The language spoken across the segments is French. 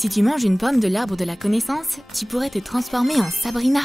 Si tu manges une pomme de l'arbre de la connaissance, tu pourrais te transformer en Sabrina.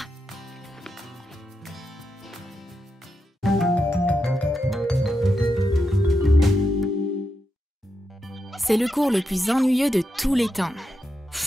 C'est le cours le plus ennuyeux de tous les temps.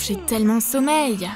J'ai tellement sommeil.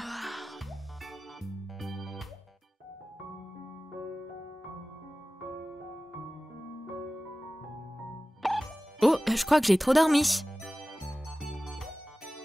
Oh, je crois que j'ai trop dormi.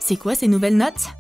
C'est quoi ces nouvelles notes?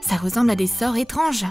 Ça ressemble à des sorts étranges.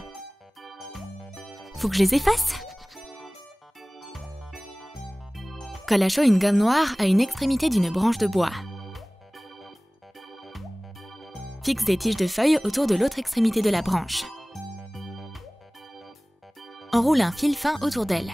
Faut que je les efface? Colle à chaud une gomme noire à une extrémité d'une branche de bois. Fixe des tiges de feuilles autour de l'autre extrémité de la branche. Enroule un fil fin autour d'elle.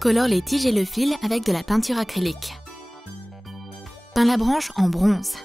Colore les tiges et le fil avec de la peinture acrylique. Peins la branche en bronze.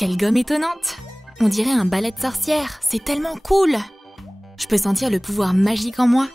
Quelle gomme étonnante On dirait un balai de sorcière, c'est tellement cool Je peux sentir le pouvoir magique en moi.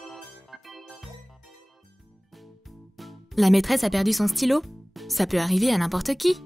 La maîtresse a perdu son stylo Ça peut arriver à n'importe qui.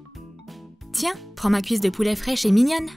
Tiens, prends ma cuisse de poulet fraîche et mignonne.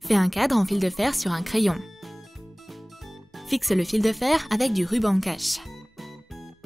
Fais un cadre en fil de fer sur un crayon. Fixe le fil de fer avec du ruban cache.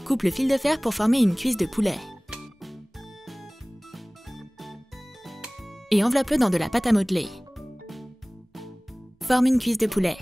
Coupe le fil de fer pour former une cuisse de poulet. Et enveloppe-le dans de la pâte à modeler. Forme une cuisse de poulet.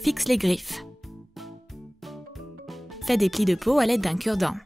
Fixe les griffes. Fais des plis de peau à l'aide d'un cure-dent.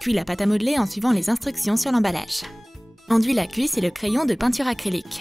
Cuis la pâte à modeler en suivant les instructions sur l'emballage. Enduis la cuisse et le crayon de peinture acrylique.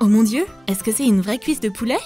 Oh mon dieu, est-ce que c'est une vraie cuisse de poulet?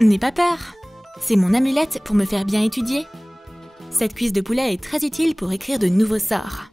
N'aie pas peur, c'est mon amulette pour me faire bien étudier. Cette cuisse de poulet est très utile pour écrire de nouveaux sorts.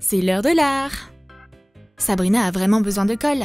C'est l'heure de l'art Sabrina a vraiment besoin de colle.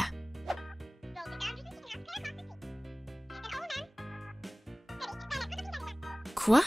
Quoi?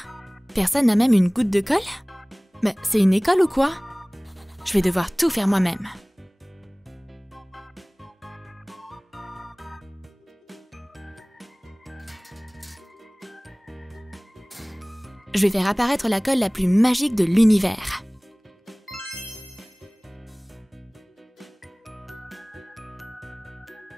Personne n'a même une goutte de colle? Mais c'est une école ou quoi? Je vais devoir tout faire moi-même. Je vais faire apparaître la colle la plus magique de l'univers.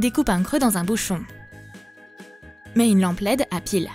Découpe un creux dans un bouchon. Mets une lampe LED à pile.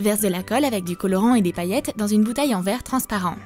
Verse de la colle avec du colorant et des paillettes dans une bouteille en verre transparent.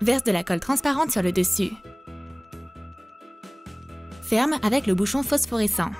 Verse de la colle transparente sur le dessus. Ferme avec le bouchon phosphorescent.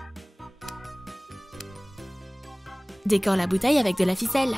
Décore la bouteille avec de la ficelle.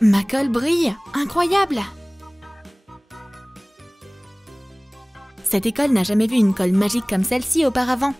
Ma colle brille Incroyable Cette école n'a jamais vu une colle magique comme celle-ci auparavant.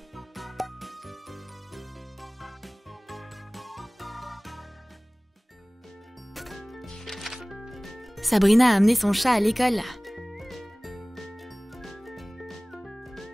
Sabrina a amené son chat à l'école.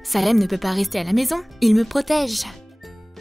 Salem ne peut pas rester à la maison, il me protège.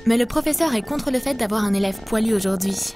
Mais le professeur est contre le fait d'avoir un élève poilu aujourd'hui.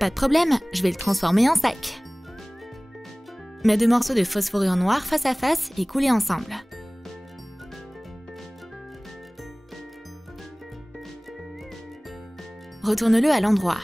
Pas de problème, je vais le transformer en sac. Mets deux morceaux de phosphorure noir face à face et coulez ensemble. Retourne-le à l'endroit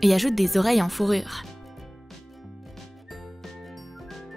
et ajoute des oreilles en fourrure.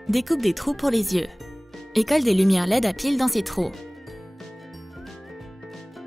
Découpe des trous pour les yeux et colle des lumières LED à pile dans ces trous.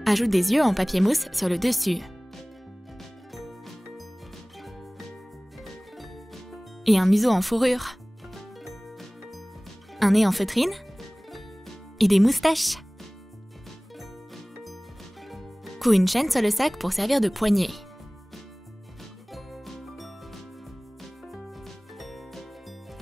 Ajoute des yeux en papier mousse sur le dessus. Et un museau en fourrure. Un nez en feutrine. Et des moustaches. Coue une chaîne sur le sac pour servir de poignée.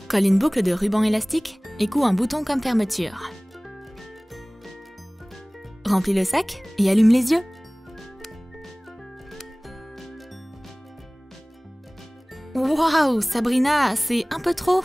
Colle une boucle de ruban élastique et coud un bouton comme fermeture. Remplis le sac et allume les yeux. Waouh, Sabrina, c'est un peu trop.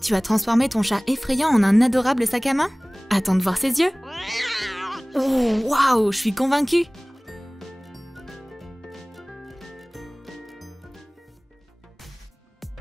Tu as transformé ton chat effrayant en un adorable sac à main? Attends de voir ses yeux. Oh, waouh, je suis convaincue.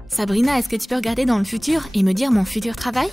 Sabrina, est-ce que tu peux regarder dans le futur et me dire mon futur travail?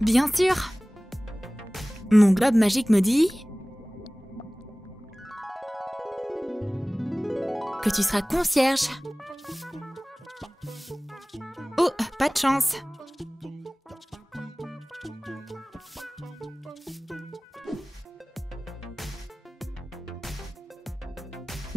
Bien sûr. Mon globe magique me dit... Que tu seras concierge. Oh, pas de chance.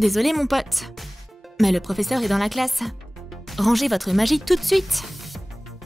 Désolé mon pote. Mais le professeur est dans la classe. Rangez votre magie tout de suite.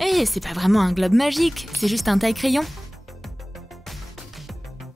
Eh, c'est pas vraiment un globe magique, c'est juste un taille-crayon.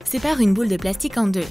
Sépare une boule de plastique en deux.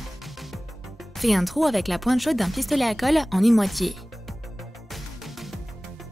Fais un trou avec la pointe chaude d'un pistolet à colle en une moitié.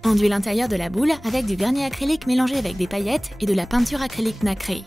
Enduis l'intérieur de la boule avec du vernis acrylique mélangé avec des paillettes et de la peinture acrylique nacrée.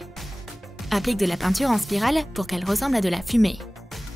Applique de la peinture en spirale pour qu'elle ressemble à de la fumée.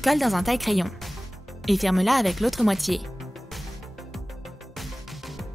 Colle dans un taille-crayon et ferme-la avec l'autre moitié.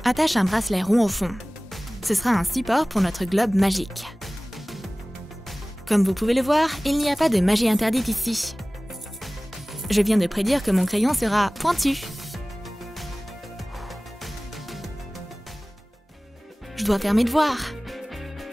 Attache un bracelet rond au fond. Ce sera un support pour notre globe magique. Comme vous pouvez le voir, il n'y a pas de magie interdite ici. Je viens de prédire que mon crayon sera pointu. Je dois faire mes devoirs.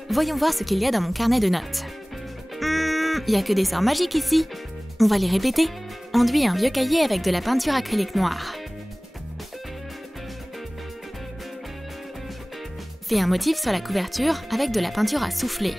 Voyons voir ce qu'il y a dans mon carnet de notes. Hmm, il n'y a que des sorts magiques ici. On va les répéter. Enduis un vieux cahier avec de la peinture acrylique noire. Fais un motif sur la couverture avec de la peinture à souffler.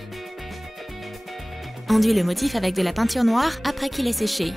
Enduis le motif avec de la peinture noire après qu'il ait séché.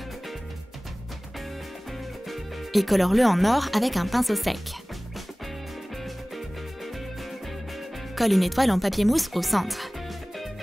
Et colore-le en or avec un pinceau sec. Colle une étoile en papier mousse au centre.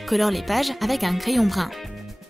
Colore les pages avec un crayon brun.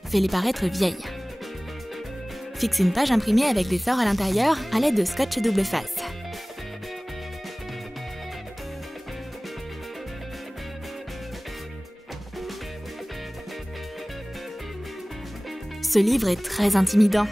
Fais-les paraître vieilles. Fixe une page imprimée avec des sorts à l'intérieur à l'aide de scotch double face. Ce livre est très intimidant.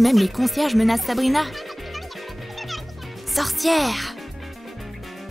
Même les concierges menacent Sabrina. Sorcière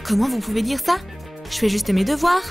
Comment vous pouvez dire ça? Je fais juste mes devoirs.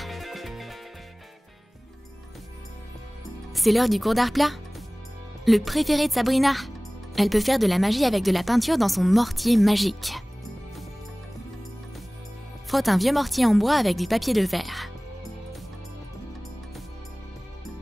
C'est l'heure du cours d'art plat. Le préféré de Sabrina. Elle peut faire de la magie avec de la peinture dans son mortier magique. Frotte un vieux mortier en bois avec du papier de verre.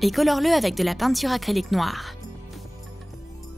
Et colore-le avec de la peinture acrylique noire.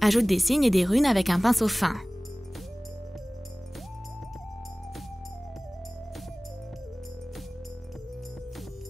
Ajoute des signes et des runes avec un pinceau fin.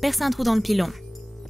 Perce un trou dans le pilon.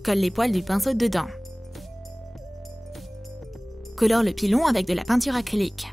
Colle les poils du pinceau dedans. Colore le pilon avec de la peinture acrylique.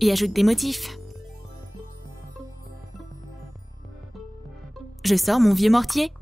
Et ajoute des motifs. Je sors mon vieux mortier.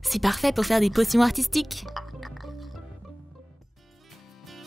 C'est parfait pour faire des potions artistiques.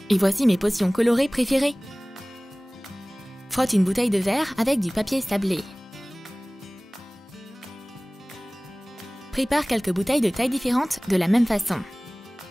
Et voici mes potions colorées préférées. Frotte une bouteille de verre avec du papier sablé. Prépare quelques bouteilles de tailles différentes de la même façon.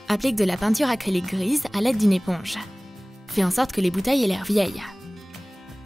Applique de la peinture acrylique grise à l'aide d'une éponge. Fais en sorte que les bouteilles aient l'air vieilles.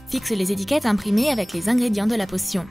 Fixe les étiquettes imprimées avec les ingrédients de la potion.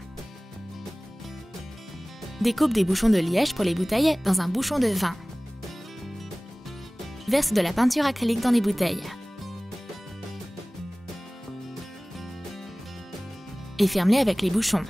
Découpe des bouchons de liège pour les bouteilles dans un bouchon de vin. Verse de la peinture acrylique dans les bouteilles. Et ferme-les avec les bouchons.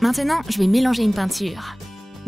Maintenant, je vais mélanger une peinture.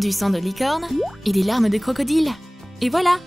Du sang de licorne et des larmes de crocodile. Et voilà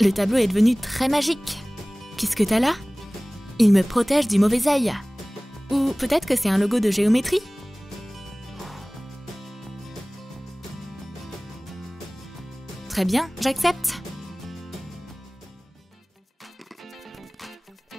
Le tableau est devenu très magique. Qu'est-ce que t'as là? Il me protège du mauvais œil. Ou peut-être que c'est un logo de géométrie? Très bien, j'accepte.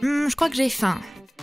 Hmm, je crois que j'ai faim.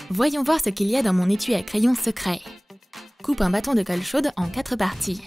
Voyons voir ce qu'il y a dans mon étui à crayon secret. Coupe un bâton de colle chaude en quatre parties.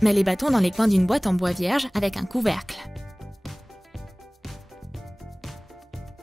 Mets les bâtons dans les coins d'une boîte en bois vierge avec un couvercle.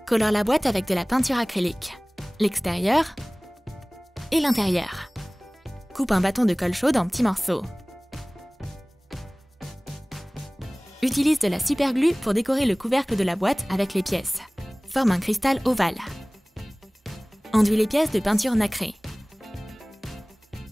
Colore la boîte avec de la peinture acrylique, l'extérieur et l'intérieur. Coupe un bâton de colle chaude en petits morceaux. Utilise de la superglue pour décorer le couvercle de la boîte avec les pièces forme un cristal ovale. Enduis les pièces de peinture nacrée.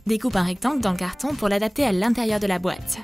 Découpe un rectangle dans le carton pour l'adapter à l'intérieur de la boîte.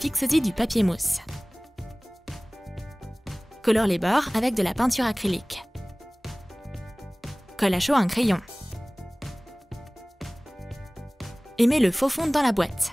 fixe-y du papier mousse. Colore les bords avec de la peinture acrylique. Colle à chaud un crayon. Et mets le faux fond dans la boîte.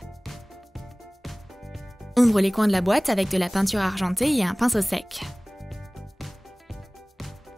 Ombre les coins de la boîte avec de la peinture argentée et un pinceau sec.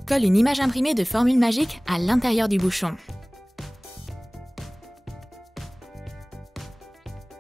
Colle une image imprimée de formule magique à l'intérieur du bouchon.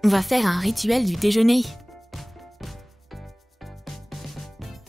On va faire un rituel du déjeuner.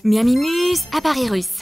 Miamimus apparirus.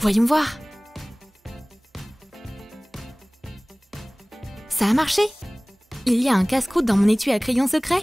Voyons voir. Ça a marché Il y a un casse-croûte dans mon étui à crayon secret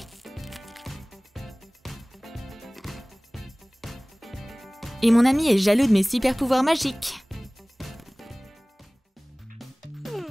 Et mon ami est jaloux de mes super pouvoirs magiques.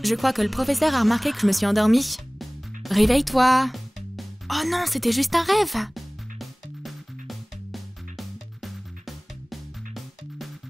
Je crois que le professeur a remarqué que je me suis endormie. Réveille-toi Oh non, c'était juste un rêve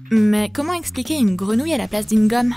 Mais comment expliquer une grenouille à la place d'une gomme?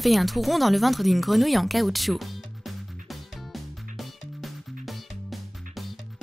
Fais un trou rond dans le ventre d'une grenouille en caoutchouc.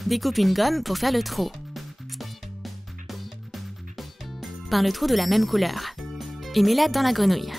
Découpe une gomme pour faire le trou. Peins le trou de la même couleur et mets-la dans la grenouille.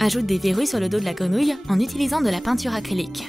Ajoute des verrues sur le dos de la grenouille en utilisant de la peinture acrylique.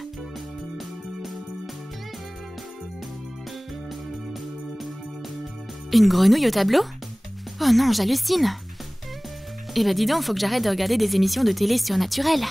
Une grenouille au tableau? Oh non, j'hallucine Eh ben dis donc, faut que j'arrête de regarder des émissions de télé surnaturelles.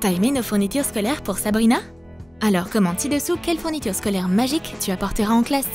T'as aimé nos fournitures scolaires pour Sabrina? Alors commente ci-dessous quelle fourniture scolaire magique tu apporteras en classe.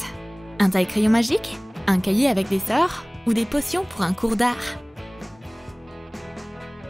Un taille-crayon magique Un cahier avec des sorts Ou des potions pour un cours d'art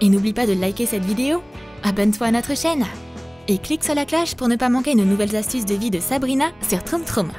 et n'oublie pas de liker cette vidéo, abonne-toi à notre chaîne et clique sur la cloche pour ne pas manquer nos nouvelles astuces de vie de Sabrina sur Troom Troom.